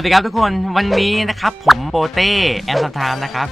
วัสดีครับทุกคนวันนี้นะครับผมโปเต้แอมสตามนะครับ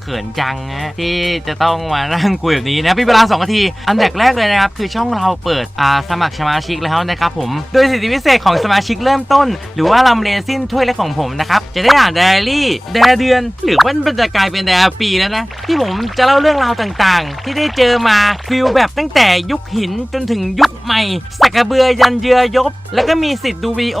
ขินจังนะที่จะต้องมานั่งคุยแบบนี้นะพี่เวลา2นาที อันดับแรกเลยนะครับ คือช่องเราเปิดอ่าสมัครสมาชิกแล้วนะครับผม โดยสิทธิพิเศษของสมาชิกเริ่มต้น หรือว่าลำเลซินถ้วยเล็กของผมนะครับจะได้อ่านไดอารี่ไดอาเดือน หรือว่ามันจะกลายเป็นไดอาปีแล้วนะที่ผมจะเล่าเรื่องราวต่างๆ ที่ได้เจอมาฟิลแบบตั้งแต่ยุคหินจนถึงยุคใหม่ สักกระเบือยันเยือยบ แล้วก็มีสิทธิ์ดูวีโอ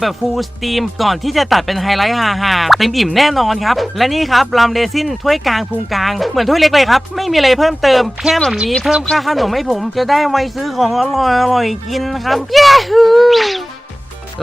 แบบฟูลสตรีมก่อนที่จะตัดเป็นไฮไลท์ฮาๆเต็มอิ่มแน่นอนครับและนี่ครับลำเรซินถ้วยกลางพุงกลาง เหมือนถ้วยเล็กเลยครับ ไม่มีอะไรเพิ่มเติม แค่แบบนี้เพิ่มค่าขนมให้ผม จะได้ไว้ซื้อของอร่อยๆกินครับเย้ฮู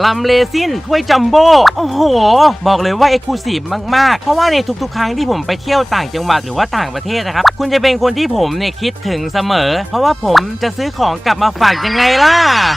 ลำเลซินถ้วยจัมโบ้ โอ้โห บอกเลยว่าเอกลูซีฟมาก ๆ เพราะว่าในทุก ๆ ครั้งที่ผมไปเที่ยวต่างจังหวัดหรือว่าต่างประเทศนะครับ คุณจะเป็นคนที่ผมเนี่ยคิดถึงเสมอ เพราะว่าผมจะซื้อของกลับมาฝากยังไงล่ะ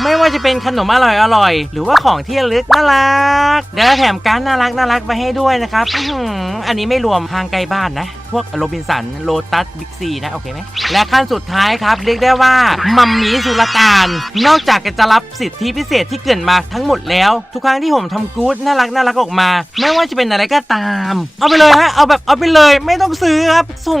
ไม่ว่าจะเป็นขนมอร่อยๆหรือว่าของที่ระลึกน่ารัก เดี๋ยวแถมการดน่ารักน่ารักไปให้ด้วยนะครับอื้อหืออันนี้ไม่รวมทางไกลบ้านนะพวกโรบินสันโลตัสบิ๊กซีนะ โอเคไหม และขั้นสุดท้ายครับ เรียกได้ว่า มัมมี่สุลต่าน นอกจากจะรับสิทธิพิเศษที่เกินมาทั้งหมดแล้ว ทุกครั้งที่ผมทำกู๊ดน่ารักน่ารักออกมา ไม่ว่าจะเป็นอะไรก็ตาม เอาไปเลยฮะ เอาแบบเอาไปเลยไม่ต้องซื้อครับ ส่ง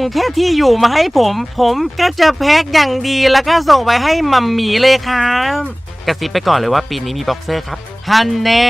แค่ที่อยู่มาให้ผม ผมก็จะแพ็คอย่างดีแล้วก็ส่งไปให้มัมมี่เลยครับกระซิบไปก่อนเลยว่าปีนี้มีบ็อกเซอร์ครับ ฮันแน่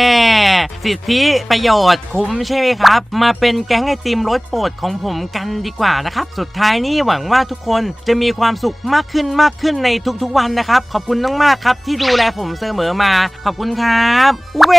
สิทธิประโยชน์คุ้มใช่ไหมครับ มาเป็นแก๊งไอติมรสโปรดของผมกันดีกว่านะครับ สุดท้ายนี่หวังว่าทุกคนจะมีความสุขมากขึ้นมากขึ้นในทุกๆวันนะครับ ขอบคุณมากๆครับ ที่ดูแลผมเสมอมา ขอบคุณครับเว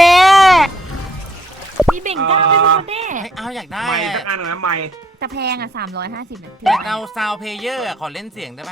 มีเบ่งกล้าด้วยโมเด้เอาอยากได้ไม่สักอันหนึ่งนะไม่แต่แพงอะ 350นาทีอยากเอาซาวเพลเยอร์ขอเล่นเสียงได้ไหม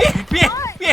พี่พี่ พี่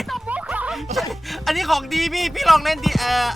อันนี้ของดีพี่ พี่ลองเล่นดิเอ่อ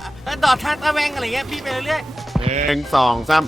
ดอดทางตะแวงอะไรเงี้ยพี่ไปเรื่อยหนึ่งสองสาม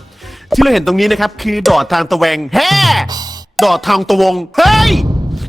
ที่เราเห็นตรงนี้นะครับ คือดอดทางตะแวงแฮ่ดอดทางตะวงเฮ้ย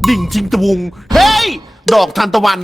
ดิ่งจิงตะวงเฮ้ยดอกทานตะวัน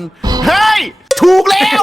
เฮ้ยถูกแล้ว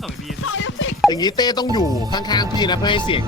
ของดีอย่างนี้เต้ต้องอยู่ข้างๆพี่นะเพื่อให้เสียง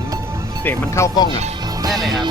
เสียงมันเข้ากล้องอะได้เลยครับ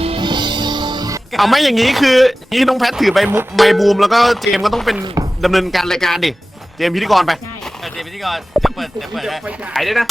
เอาไม่อย่างนี้คือนี่น้องแพทถือไปมุกไมค์บูมแล้วก็เจมส์ก็ต้องเป็นดำเนินการรายการดิ เจมส์พิธีกรไปใช่เออเดี๋ยวพิธีกรจะเปิดจะเปิดจะให้ไปขายด้วยนะ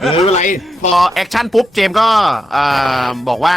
เออไม่เป็นไรพอแอคชั่นปุ๊บเจมส์ก็เอ่อบอกว่า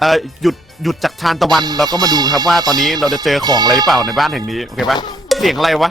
เอ่อหยุดหยุดจากทานตะวันเราก็มาดูครับว่าตอนนี้เราจะเจอของอะไรหรือเปล่าในบ้านแห่งนี้โอเคปะเสียงอะไรวะ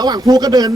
ระหว่างพูดก็เดิน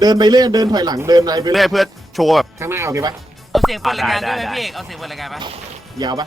เดินไปเรื่อยเดินถอยหลังเดินอะไรไปเรื่อยเพื่อโชว์แบบข้างหน้าโอเคปะเอาเสียงเปิดรายการด้วยไหมได้ได้พี่เอกเอาเสียงเปิดรายการปะยาวปะ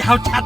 ยาวชัด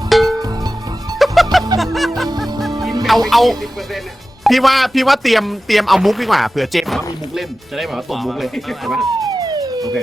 เอาเอา สิบเปอร์เซ็นต์เนี่ยพี่ว่าพี่ว่าเตรียมเตรียมเอามุกดีกว่าเผื่อเจมส์ว่ามีมุกเล่น จะได้แบบว่าตบมุกเลยโอเคปะโอเค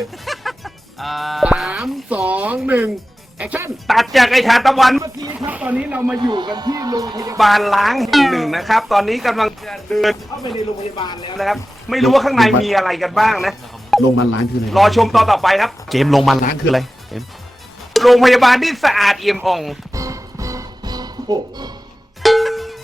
อ่าสามสองหนึ่งแอคชั่นตัดจากไอ้ชาตะวันเมื่อกี้ครับ ตอนนี้เรามาอยู่กันที่โรงพยาบาลล้างแห่งหนึ่งนะครับ ตอนนี้กำลังจะเดินเข้าไปในโรงพยาบาลแล้วนะครับ ไม่รู้ว่าข้างในมีอะไรกันบ้างนะ ลงมันล้างคืออะไรรอชมตอนต่อไปครับ เจมส์ลงมันล้างคืออะไรเจมส์ โรงพยาบาลที่สะอาดเอี่ยมอ่อง โอ้โห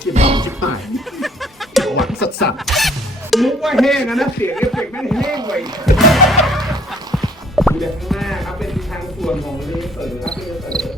ชิบหายชิบหายหวังสัสสัสมุกว่าแห้งอะนะเสียงเอฟเฟกต์ไม่แห้งเลยดูจากข้างหน้าครับเป็นทางส่วนของเลเซอร์ครับเลเซอร์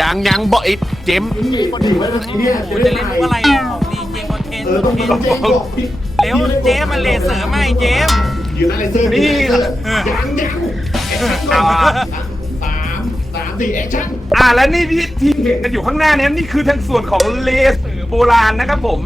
ยังยังบอกไอ้เจมส์นี่ดีว่าทีเนี้ยโอ้โหจะเล่นมุกอะไรอะของดีเจมส์คอนเทนต์คอนเทนต์เจมส์บอกพี่เร็วเจมส์มันเลเซอร์ไหมเจมส์อยู่หน้าเลเซอร์นี่ยังยังสาม สามสี่แอคชั่นอ่าและนี่ที่ที่เห็นกันอยู่ข้างหน้าเนี้นี่คือทางส่วนของเลเซอร์โบราณนะครับผม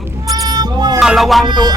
ก็ระวังตัว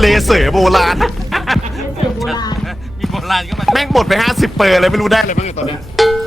เลเซอร์โบราณมีโบราณก็มาแม่งหมดไป 50 เปอร์เลยไม่รู้ได้เลยบ้างตอนเนี้ย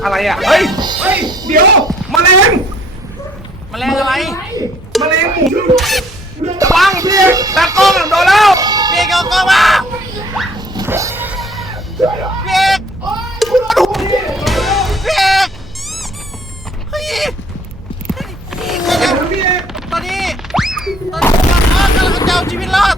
อะไรอะ เฮ้ย เฮ้ย เดี๋ยวมแมลงแมลงอะไรมแมลงหมุนระวังพี่ตากล้องโดนแล้ว พี่เอกเอากล้องมาพี่ เอาชีวิตรอด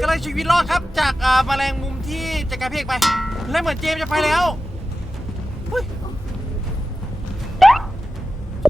กำลังชีวิตรอดครับ จากอ่าแมลงมุมที่จากการเอกไป แล้วเหมือนเจมส์จะไปแล้วเฮ้ย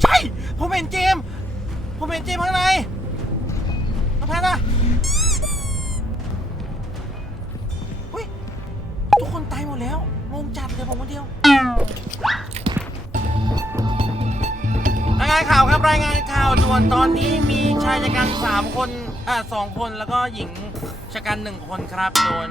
ใช่ ผมเห็นเจมส์ผมเห็นเจมส์ข้างในน้องแพทย์อะเฮ้ยทุกคนตายหมดแล้วงงจัดเลยผมคนเดียวายข่าวครับรายงานข่าวด่วนตอนนี้มีชายชะกันสามคนอ่าสองคนแล้วก็หญิงชะกันหนึ่งคนครับโดน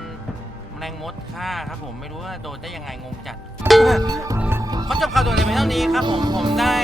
แมลงมดฆ่าครับผมไม่รู้ว่าโดนได้ยังไงงงจัด เขาจบข่าวด่วนเลยไปเท่านี้ครับผมผมได้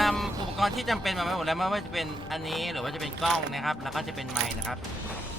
นำอุปกรณ์ที่จำเป็นมาไว้หมดแล้วไม่ว่าจะเป็นอันนี้หรือว่าจะเป็นกล้องนะครับ แล้วก็จะเป็นไมค์นะครับ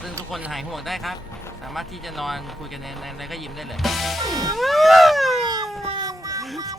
ซึ่งทุกคนหายห่วงได้ครับ สามารถที่จะนอนคุยกันในในในก็ยิ้มได้เลย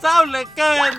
เศร้าเหลือเกิน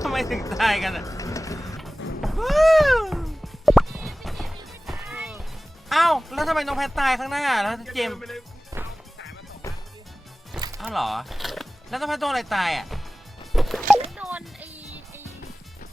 ทำไมถึงตายกันอะเอ้าแล้วทำไมน้องแพทตายข้างหน้าแล้วเจมส์อ้าวเหรอ แล้วน้องแพทโดนอะไรตายอะโดนไอ้ไอ้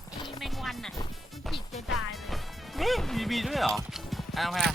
ไอ้แมงวันอะมันจิกกระจายเลยนี่บีบีด้วยเหรออ้าวแพท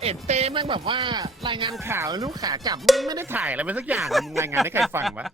เอ็ดเต้แม่งแบบว่า รายงานข่าวลูกขากลับไม่ได้ถ่ายอะไรไปสักอย่างมึงรายงานให้ใครฟังวะ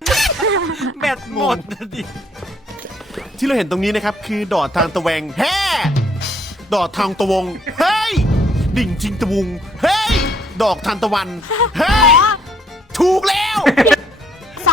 แบตหมดนะดิที่เราเห็นตรงนี้นะครับ คือดอดทางตะแวงแฮ่ดอดทางตะวงเฮ้ยดิ่งจิงตะวุงเฮ้ยดอกทานตะวันเฮ้ยถูกแล้วซาว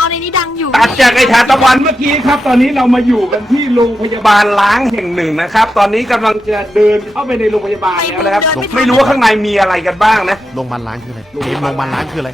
ในนี้ดังอยู่ตัดจากไอ้ทานตะวันเมื่อกี้ครับ ตอนนี้เรามาอยู่กันที่โรงพยาบาลล้างแห่งหนึ่งนะครับ ตอนนี้กำลังจะเดินเข้าไปในโรงพยาบาลแล้วนะครับ ไม่รู้ว่าข้างในมีอะไรกันบ้างนะ โรงพยาบาลล้างคืออะไรเกมโรงพยาบาลล้างคืออะไร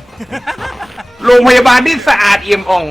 โรงพยาบาลที่สะอาดเอี่ยมอ่อง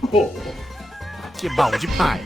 โอ้โหเชี่ยเบาชิบหาย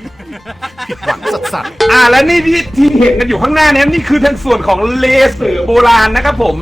ผิดหวังสัสสัสอ่าและนี่ที่ที่เห็นกันอยู่ข้างหน้าเนี้นี่คือทางส่วนของเลเสือโบราณนะครับผม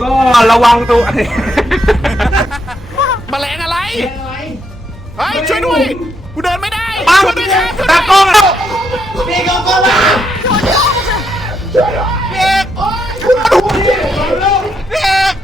ก็ระวังตัว แมลงอะไรเฮ้ยช่วยด้วยกูเดินไม่ได้ปังช่วยด้วยครับตากล้องแล้วพี่เอกพี่เอก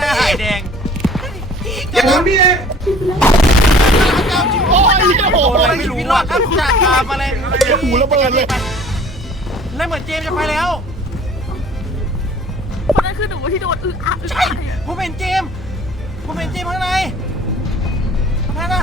หน้าหายแดงอย่าทำพี่เอกโอ้ยโอ้โหโอ้ยไม่รู้พี่รอดครับจากตามมาเลยหูระเบิดเลย แล้วเหมือนเจมส์จะไปแล้ว คนนั้นคือหนูที่โดนอึอะอึใช่อะผมเห็นเจมส์ ผมเห็นเจมส์ข้างในแพ้นะ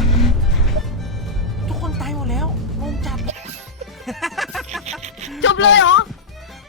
ทุกคนตายหมดแล้วงงจัด จบเลยเหรอ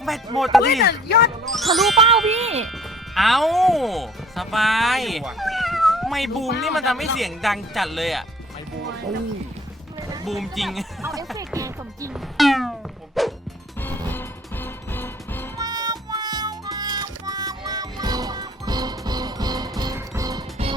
แบตหมดอะเฮ้ยดิแต่ยอดทะลุเป้าพี่ เอาสบาย ไม่บูมนี่มันทำให้เสียงดังจัดเลยอะ ไม่บูมบูมจริง เอาเอฟเฟกต์ไงสมจริง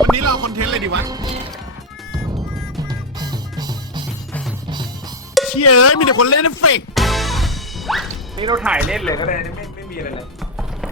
วันนี้เราเอาคอนเทนต์เลยดีวะเชี่ยเอ้ยมีแต่คนเล่นเอฟเฟกต์นี่เราถ่ายเล่นเลยก็ได้ไม่ไม่มีอะไรเลย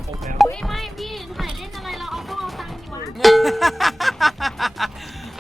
ครบแล้วเฮ้ยไม่พี่ถ่ายเล่นอะไรเราเอาต้องเอาตังค์ดีวะ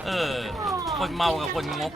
เออ คนเมากับคนงก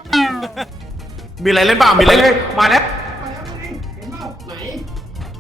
มีอะไรเล่นเปล่ามีอะไปไรเลเล่ยนมาแล้วเห็นเปล่าไหน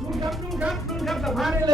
นู่นครับนู่นครับนู่นครับสัมภาษณ์ได้เล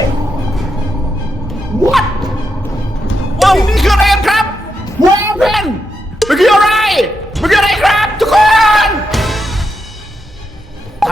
ย What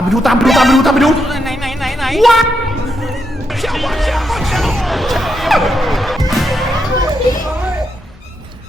ามไปดูตามไปดูตามไปดูตามไปดูไหนไหนไหนไหน What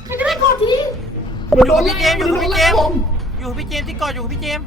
ใครจะได้ก่อนทีอยู่กับพี่เจมส์อยู่กับพี่เจมส์อยู่กับพี่เจมส์ที่เกาะอยู่กับพี่เจมส์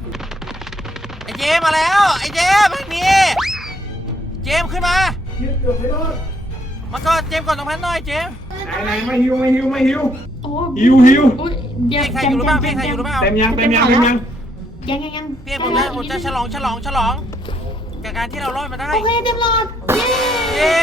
ไอ้เจมส์มาแล้วไอ้เจมส์ทางนี้เจมส์ขึ้นมายืดเกือบไม่รอดมาก็เจมส์ก่อนตรงแพนหน่อยเจมส์ไหนไหนไม่หิวไม่หิวไม่หิวโอ้หิวหิวพี่ใครอยู่หรือเปล่าพี่ใครอยู่หรือเปล่าเต็มยังเต็มยังเต็มยัง ยังยังยังพี่ผมจะผมจะฉลองฉลองฉลองกับการที่เรารอดมาได้ โอเคเต็มหลอดเย้เย้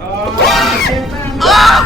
เออเต็มแม่อ้าว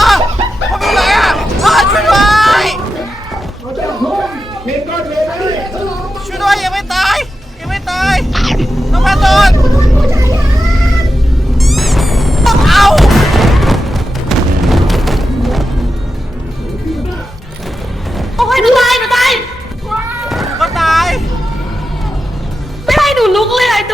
อ้าวผมอยู่ไหนอะอ้าวช่วยด้วยเราจะพุ่งเห็นก้อนเลยนะช่วยด้วยยังไม่ตายยังไม่ตายน้องแพนโดน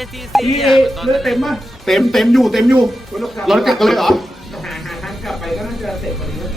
มันเชียร์ซีอีซีเออะตอนเลือดเต็มป่ะเต็มเต็มอยู่เต็มอยู่ เราจะกลับกันเลยเหรอหาหาทางกลับไปก็น่าจะเสร็จพอดีนะ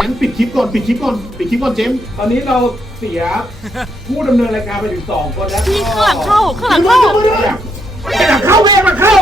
งั้นปิดคลิปก่อนปิดคลิปก่อนปิดคลิปก่อนเจมส์ตอนนี้เราเสียผู้ดำเนินรายการไปถึงสองคนแล้วพี่ข้างหลังเข้าข้างหลังเข้าไอ้หลังเข้าเว้ยมาเข้า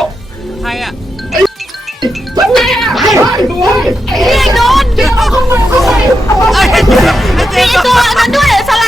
ใครอะทำไมอะไอ้ตัวไอ้เอกโดนไอ้เจมส์ไอ้เจมีมส์ตัวอันนั้นด้วยสล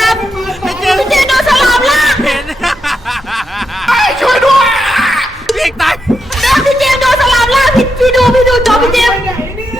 พี่เจมใหญ่เนี่ย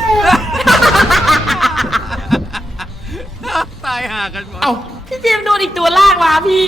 ตายห่ากันหมดเอ้าพี่เจิ๊บโดนอีกตัวลากมาพี่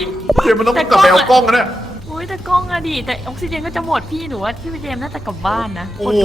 เดี๋มันต้องกลับไปเอากล้องนะเนี่ยโอุ้ยแต่กล้องอะดิแต่ออกซิเจนก็จะหมดพี่หนูว่าพี่เจมส์น่าจะกลับบ้านนะโอ้โห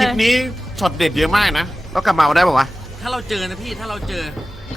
คลิปนี้ช็อตเด็ดเยอะมากนะแล้วกลับมาได้ป่าวะ ถ้าเราเจอนะพี่ถ้าเราเจอ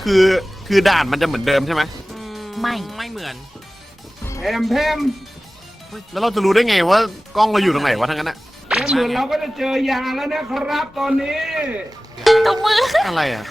คือ คือด่านมันจะเหมือนเดิมใช่ไหมไม่ไม่เหมือน แพมเพมแล้วเราจะรู้ได้ไงว่ากล้องเราอยู่ตรงไหนวะทั้งนั้นอะ และเหมือนเราก็จะเจอยาแล้วนะครับตอนนี้ ตบมือ อะไรอะ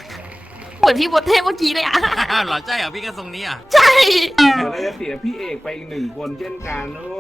เหมือนพี่บดเทพเมื่อกี้เลยอะอ้าวเหรอใช่เหรอพี่กระทรงนี้อะใช่ เดี๋ยวเราจะเสียพี่เอกไปอีกหนึ่งคนเช่นกันโอ้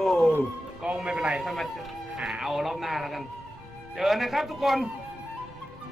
กล้องไม่เป็นไรถ้ามาหาเอารอบหน้าแล้วกัน เจอนะครับทุกคน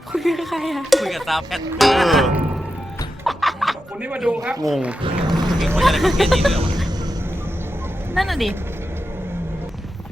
คุยกับใครอะคุยกับซาวแพทเออขอบคุณที่มาดูครับ งง มีคนอะไรประเภทนี้ด้วยวะนั่นน่ะดิ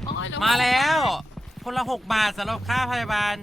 โอ๊ยเมาแล้ว คนละหกบาทสำหรับค่าพยาบาล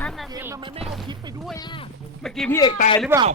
นั่นน่ะดิทำไมไม่เอาคลิปไปด้วยอะ เมื่อกี้พี่เอกตายหรือเปล่า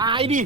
ตายดิ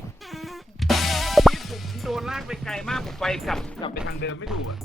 พี่ผมโดนลากไปไกลมากผมไปกลับกลับไปทางเดิมไม่ถูกอะ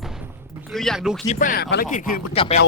คืออยากดูคลิปอะภารกิจคือกลับไปเอา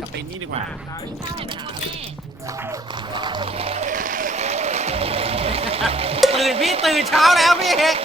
กลับไปนี่ดีกว่าใช่เป็นคนนี่ตื่นพี่ตื่นเช้าแล้วพี่เอก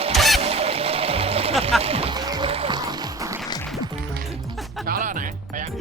เช้าแล้วไหนไปยัง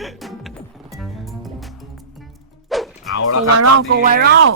เอาโกละคไวรับรัลโกไวรัล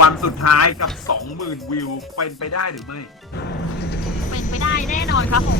วันสุดท้ายกับ 20,000 วิวเป็นไปได้หรือไม่ เป็นไปได้แน่นอนครับผม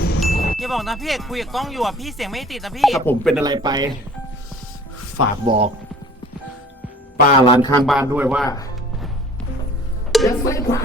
อย่าบอกนะพี่เอกคุยกับกล้องอยู่อะพี่เสียงไม่ติดนะพี่ ถ้าผมเป็นอะไรไป ฝากบอก ป้าร้านข้างบ้านด้วยว่าอย่าใส่ผัก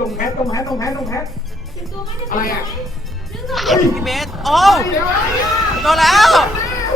ตรงแพทตรงแพทตรงแพทตรงแพทอะไรอะพี่เบสโอ้วโดนแล้ว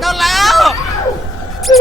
โดนแล้ว พี่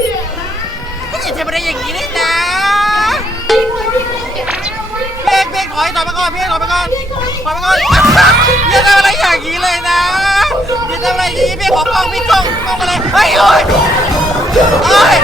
อย่าทำอะไรอย่างนี้เลยนะเพี่เพี่เอกถอยถอยมาก่อนเพี่เอกถอยมาก่อนถอยมาก่อนอย่าทำอะไรอย่างนี้เลยนะอย่าทำอะไรอย่างนี้เพี่ขอกล้องพี่กล้องกล้องมาเลยเฮ้ยโอ้ยโอ้ย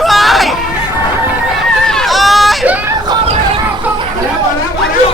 ช่วยด้วยโอ้ยแล้วมาแล้วมาแล้ว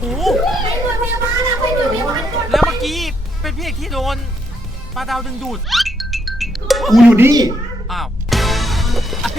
โอ้แล้วเมื่อกี้เป็นพี่เอกที่โดนปลาดาวดึงดูดกูอยู่นี่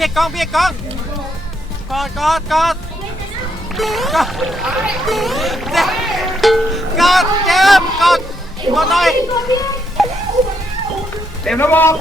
อะพี่เอกกล้องพี่เอกกล้องกอดกอดกอดกอดเจ็บกอดเจ็บกอดกอดหน่อยเต็มแล้วบอก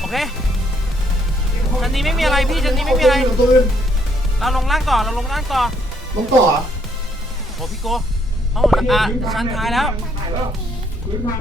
โอเคชั้นนี้ไม่มีอะไรพี่ชั้นนี้ไม่มีอะไร ตัวอื่นเราลงล่างต่อเราลงล่างต่อลงต่อเหรอโอ้พี่โกเอ้าอะชั้นท้ายแล้วถ่ายแล้วพื้นพัน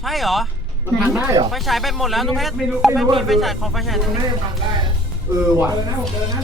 ใช่เหรอ มันทางได้เหรอไฟฉายไปหมดแล้วน้องเพชรไม่รู้ไม่ไม่รู้มีไฟฉายของไฟฉายตรงนี้พันได้นะเออว่ะเดินนะผมเดินนะ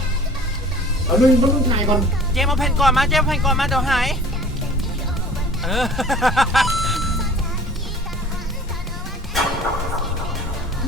เอาหนึ่งมันต้องถ่ายก่อนเจมส์เอาแผ่นก่อนมาเจมส์เอาแผ่นก่อนมาเดี๋ยวหายเออ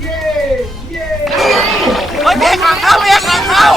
เย้เย้เฮ้ยเพียกหลังเข้าเพียกหลังเข้า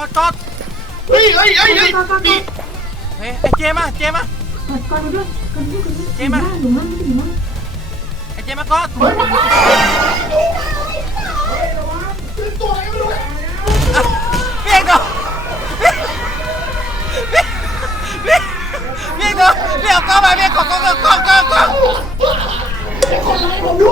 อดกอดเฮ้ยเฮ้ยเฮ้ยเฮ้ยนี่เฮ้ยไอ้เจมส์มาเจมส์มาก่อนด้วยก่อนด้วยก่อนด้วยเจมส์มาหนูมั่งหนูมั่งไอ้เจมส์มากอดเฮ้ย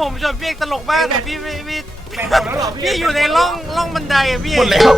ผมชนพี่เอกตลกมากแต่พี่พี่พี่แบ่งหมดแล้วเหรอพี่พี่อยู่ในร่องร่องบันไดอะพี่หมดแล้ว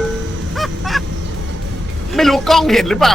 ไม่รู้กล้องเห็นหรือเปล่า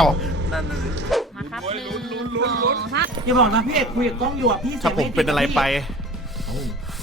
นั่นน่ะสิมาครับโอ้ยหนึ่ลุ้งนลุ้นลุ้นลุ้นสองสามอย่าบอกนะพี่เอกคุยกับกล้องอยู่อะพี่ถ้าผมเป็นอะไรไป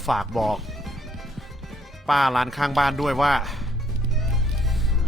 ฝากบอก ป้าร้านข้างบ้านด้วยว่า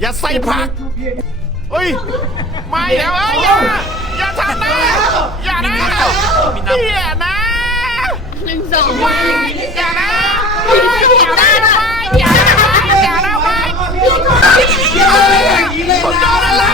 อย่าใส่ผักเฮ้ย ไม่นะเอ้ยอย่าอย่าทำนะอย่านะอย่านะ หนึ่งสองอย่านะอย่านะอย่านะอย่านะผมโดนอะไร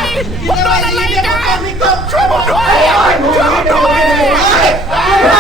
ผมโดนอะไรกันช่วยผมด้วยช่วยผมด้วยม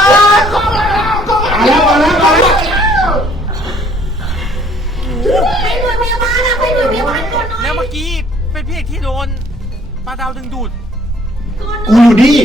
าแล้วมาแล้วมาแล้วแล้วเมื่อกี้เป็นพี่เอกที่โดนปลาดาวดึงดูด กูอยู่นี่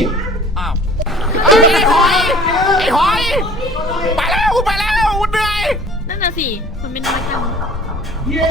สิคนเป็นน้อยจัง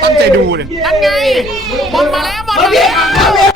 ตั้งใจดูเนี่ยนั่นไงบอลมาแล้วบอลมาแล้ว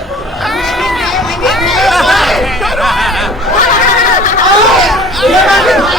ตัว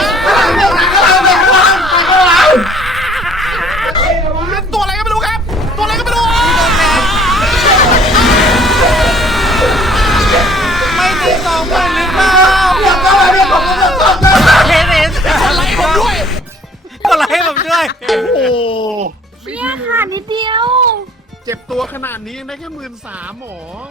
ขนาดนี้ยังได้แค่หมื่นสามหรอ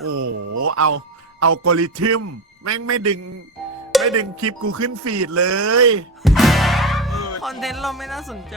โอ้โหเอา เอากริทึมแม่งไม่ดึง ไม่ดึงคลิปกูขึ้นฟีดเลย คอนเทนต์เราไม่น่าสนใจ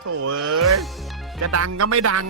โถเอ้ย จะดังก็ไม่ดัง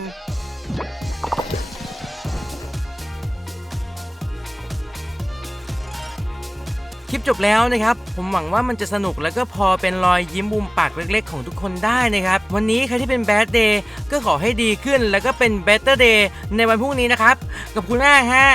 ปจบแล้วนะครับ ผมหวังว่ามันจะสนุกแล้วก็พอเป็นรอยยิ้มมุมปากเล็ก ๆ ของทุกคนได้นะครับ วันนี้ใครที่เป็นแบดเดย์ก็ขอให้ดีขึ้น แล้วก็เป็นเบ t เตอร์เดย์ในวันพรุ่งนี้นะครับขอบคุณมากฮะ